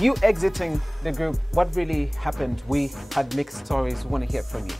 you exiting the group, what really happened? We had mixed stories. We want to hear from you.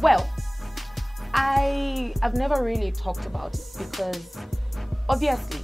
Well, I have never really talked about it because obviously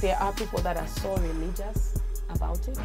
there are people that are so religious about it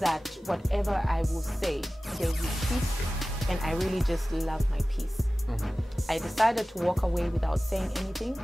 that whatever I will say, they will keep, and I really just love my peace. Mm-hmm. I decided to walk away without saying anything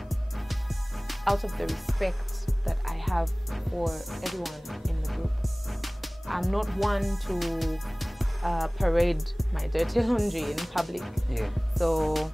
out of the respect that I have for everyone in the group. I'm not one to uh, parade my dirty laundry in public. Yeah. So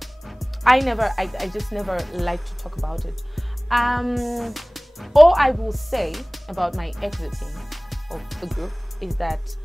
I never, I, I just never like to talk about it. Um, all I will say about my exiting of the group is that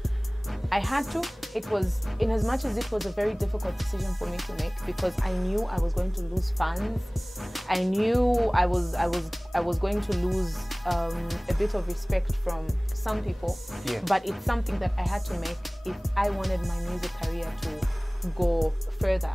I had to. It was, in as much as it was a very difficult decision for me to make because I knew I was going to lose fans. I knew I was, I was, I was going to lose um, a bit of respect from some people. Yeah. But it's something that I had to make if I wanted my music career to go further.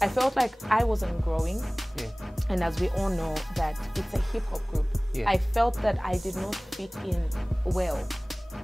I felt like I wasn't growing. Yeah. And as we all know that it's a hip hop group. Yeah. I felt that I did not fit in well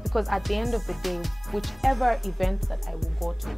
because at the end of the day, whichever event that I will go to,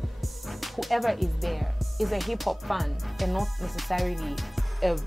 whoever is there is a hip hop fan and not necessarily a,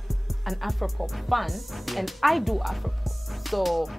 an Afro pop fan. Yeah. And I do Afro pop. So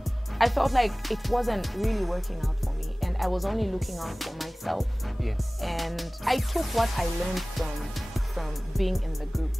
I felt like it wasn't really working out for me. And I was only looking out for myself. Yeah. And I took what I learned from from being in the group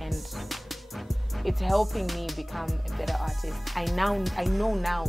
and it's helping me become a better artist. I now I know now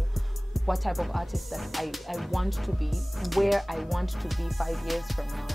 what type of artist that I, I want to be, where I want to be five years from now.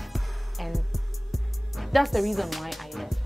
And that's the reason why I left.